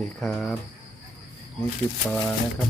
ดีครับ นี่คือปลานะครับ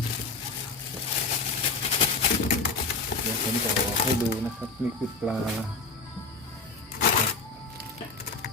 เดี๋ยวผมจะเอให้ดูนะครับ นี่คือปลา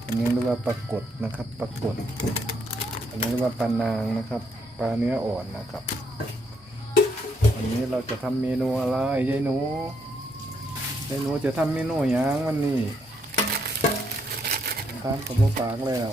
อันนี้เรียกว่าปลากดนะครับปลากดอันนี้เรียกว่าปลานางนะครับ ปลาเนื้ออ่อนนะครับวันนี้เราจะทำเมนูอะไรยายหนูยายหนูจะทำเมนูยังวันนี้ทานกับปากแล้ว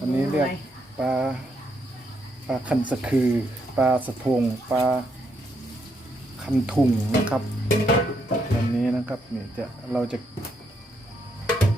อันนี้เรียก ปลาปลาคันสะคือ ปลาสะพงปลาคันทุงนะครับวันนี้นะครับเนี่ยจะเราจะ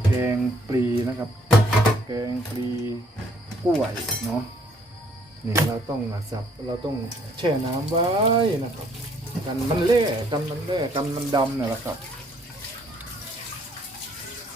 แกงปลีนะครับ แกงปลีกล้วยเนาะนี่เราต้องสับเราต้องแช่น้ำไว้นะครับ กันมันเละกันมันเละกันมันดำนี่แหละครับ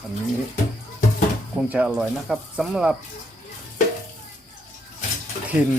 อันนี้คงจะอร่อยนะครับสำหรับ ถิ่น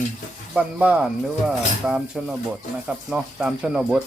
บ้านๆหรือว่าตามชนบทนะครับเนาะตามชนบท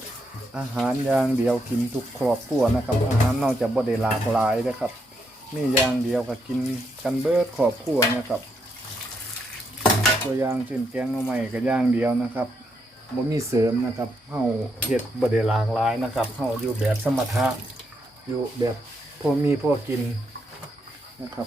อาหารอย่างเดียวกินทุกครอบครัวนะครับ อาหารนอกจากบไดหลากหลายนะครับนี่อย่างเดียวก็กินกันเบิดครอบครัวนะครับ ตัวอย่างเช่นแกงหน่อไม้ก็อย่างเดียวนะครับบ่มีเสริมนะครับเฮาเฮ็ดบ่ได้หลากหลายนะครับเฮาอยู่แบบสมถะอยู่แบบพอมีพอกินนะครับ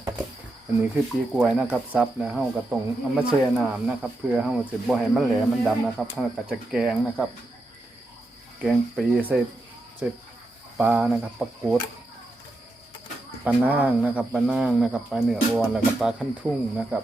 อันนี้คือปีกล้วยนะครับซับนะเฮาก็ต้องเอามาแช่น้ำนะครับ เพื่อเฮาสิบ่ให้มันแหลมมันดำนะครับเฮาก็จะแกงนะครับ แกงปีใส่ใส่ปลานะครับปลากดปลานางนะครับปลานางนะครับปลาเนื้ออ่อนแล้วก็ปลาขั้นทุ่งนะครับ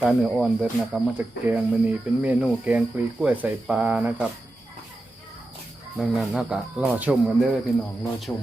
ปลาเนื้ออ่อนเบิดนะครับมันจะแกงมื้อนี้เป็นเมนูแกงปลีกล้วยใส่ปลานะครับ ดังนั้นเฮาก็รอชมกันเด้อพี่น้องรอชม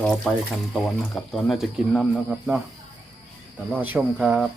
ต่อไปขั้นตอนนะครับ ตอนน่าจะกินน้ำนะครับเนาะ แต่รอชมครับ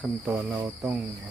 ขั้นตอนเราต้องอ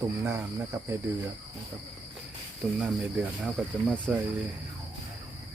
ตุ่มน้ำนะครับให้เดือดนะครับตุ่มน้ำให้เดือดแล้วก็จะมาใส่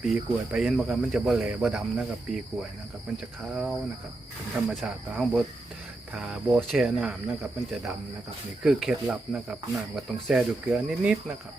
ปีกล้วยไปเห็นบ่ครับมันจะบ่แหลบ่ดำนะครับปีกล้วยนะครับ มันจะขาวนะครับ ธรรมชาติแต่ข้างบนถ้าบแช่น้ำนะครับ มันจะดำนะครับนี่คือเคล็ดลับนะครับน้ำก็ต้องแช่ด้วยเกลือนิดๆนะครับ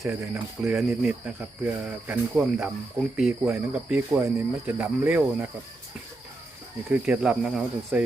แช่ด้วยน้ำเกลือนิดๆนะครับ เพื่อกันควมดำของปีกล้วยนั่นกับปีกล้วยนี่มันจะดำเร็วนะครับ นี่คือเคล็ดลับนะครับต้องใส่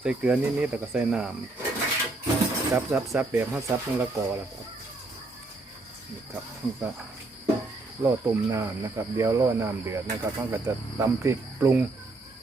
ใส่เกลือนิดๆแล้วก็ใส่น้ำซับซับซับแบบห้าซับมะละกอแล้วครับนี่ครับนี่ก็ล่อต้มน้ำนะครับ เดี๋ยวล่อน้ำเดือดนะครับมันก็จะตำพริกปรุง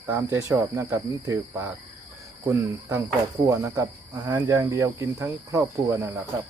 ตามใจชอบนะครับมันถือปากคุณทั้งครอบครัวนะครับ อาหารอย่างเดียวกินทั้งครอบครัวนั่นแหละครับ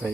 ส่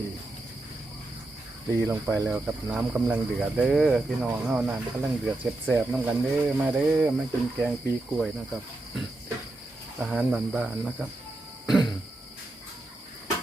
ตีลงไปแล้วครับน้ำกำลังเดือดเด้อพี่น้องเฮาน้ำกำลังเดือดแซ่บๆน้ำกันเด้อมาเด้อมากินแกงปีกล้วยนะครับ อาหารบ้านๆนะครับ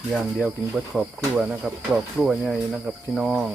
อย่างเดียวกินเบิดครอบครัวนะครับครอบครัวใหญ่นะครับ พี่น้อง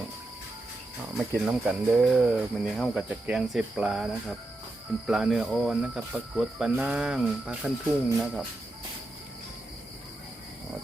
มากินน้ำกันเด้อมันนี้เฮาก็จะแกงเสปลานะครับ เป็นปลาเนื้ออ่อนนะครับปลากดปลานางปลาขั้นทุ่งนะครับ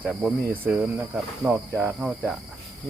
จะบ่มีเสริมนะครับ นอกจากเขาจะ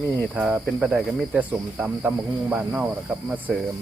มีถ้าเป็นไปได้ก็มีแต่สมตำตำบักหุ่งบ้านเฮาละครับ มาเสริม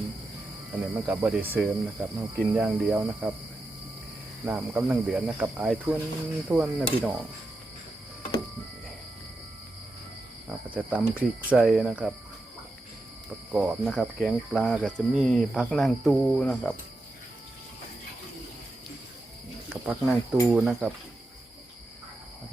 อันนี้มันกับบ่ได้เสริมนะครับเรากินอย่างเดียวนะครับน้ำกำลังเดือดนะครับอายทวนทวนนะพี่น้องเราก็จะตำพริกใส่นะครับ ประกอบนะครับ แกงปลาก็จะมีพักนางตูนะครับกับพักนางตูนะครับ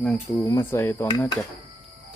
นั่งตูมาใส่ตอนน่าจะ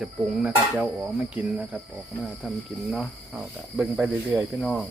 จะปรุงนะครับจะเอาออกมากินนะครับ ออกมาทำกินเนาะเอากะเบิ่งไปเรื่อยๆพี่น้อง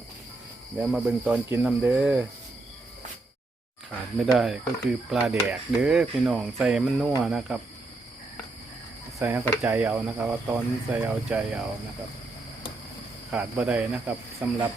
เดี๋ยวมาเบิ่งตอนกินน้ำเด้อขาดไม่ได้ก็คือปลาแดกเด้อพี่น้องใส่มันนัวนะครับ ใส่เอาใจเอานะครับเอาตอนใส่เอาใจเอานะครับ ขาดบ่ได้นะครับสำหรับ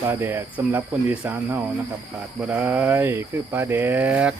ปลาแดกสำหรับคนอีสานเฮานะครับ ขาดบ่ได้คือปลาแดก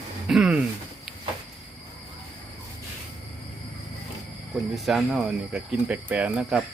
คนอีสานเฮานี่ก็กินแปลกๆนะครับ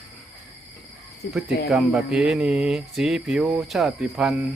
พฤติกรรมประเพณีสีผิวชาติพันธุ์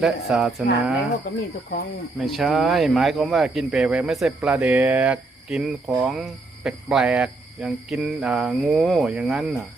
และศาสนา ในโลกก็มีตัวของไม่ใช่ หมายความว่ากินแปลกๆไม่ใช่ปลาแดก กินของแปลกๆอย่างกินอ่างูอย่างนั้นน่ะ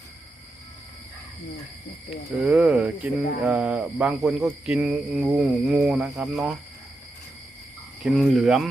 อืมไม่แปลก เออ กินเอ่อบางคนก็กินงูงูนะครับเนาะ กินเหลือม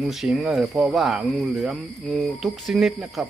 งูสิงเออเพราะว่างูเหลือมงูทุกชนิดนะครับ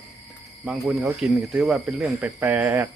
บางคนเขากินก็ถือว่าเป็นเรื่องแปลก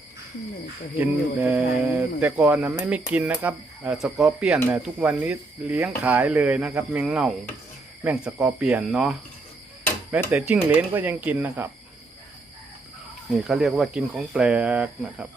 หนึ่งก็เห็กินอยู่เอ่จะขายอนี่แต่ก่อนนะไม่ไม่กินนะครับเอ่อสกอร์เปียนเนี่ยทุกวันนี้เลี้ยงขายเลยนะครับแมงเหง่าแมงสกอร์เปียนเนาะแม้แต่จิ้งเหลนก็ยังกินนะครับ นี่เขาเรียกว่ากินของแปลกนะครับ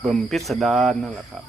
เบิ่มพิสดารนั่นแหละครับ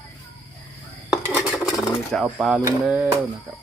นี่จะเอาปลาลงแล้วนะครับ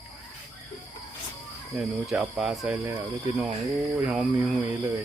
เนี่ยหนูจะเอาปลาใส่แล้วเด้อพี่น้องโอ้ยหอมมีหุยเลย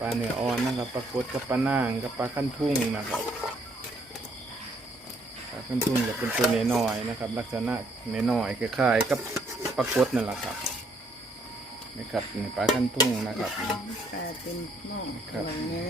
ปลาเนื้ออ่อนนะครับปลากดกับปลานางกับปลาขั้นทุ่งนะครับปลาขั้นทุ่งจะเป็นตัวน้อยๆนะครับ ลักษณะน้อยๆคล้ายๆกับปลากดนั่นแหละครับนะครับนี่ปลาขั้นทุ่งนะครับปลาเป็นหม้อครับวางแน่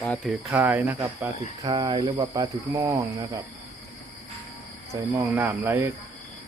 ปลาถือคายนะครับ ปลาถือคายหรือว่าปลาถือม่องนะครับ ใส่ม่องน้ำไหล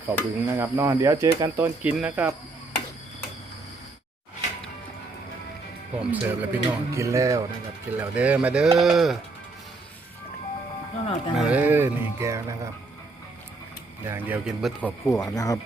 เข่าบึงนะครับเนอนเดี๋ยวเจอกันต้นกินนะครับพร้อมเสิร์ฟแล้วพี่น้องกินแล้วนะครับ กินแล้วเด้อมาเด้อก็หน่อยแต่มาเลยนี่แกงนะครับ อย่างเดียวกินเบิดขอบขัวนะครับ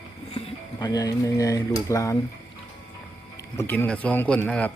พอใหญ่ไม่ใหญ่ลูกหลานมากินกับซองก้นนะครับ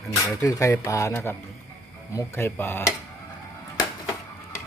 อันนี้ก็คือไข่ปลานะครับ มุกไข่ปลา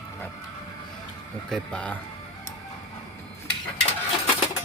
นะครับมุกไข่ปลา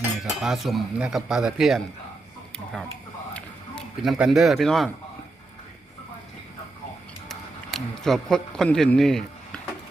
นี่กับปลาสมนะครับปลาตะเพียนนะครับกินน้ำกันเดอร์พี่น้องจบคอนเทนต์นี่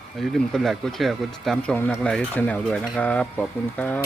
อย่าลืมกดไลค์กดแชร์กดติดตามช่องนักไลฟ์ชแนลด้วยนะครับ ขอบคุณครับ